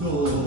door.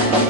Thank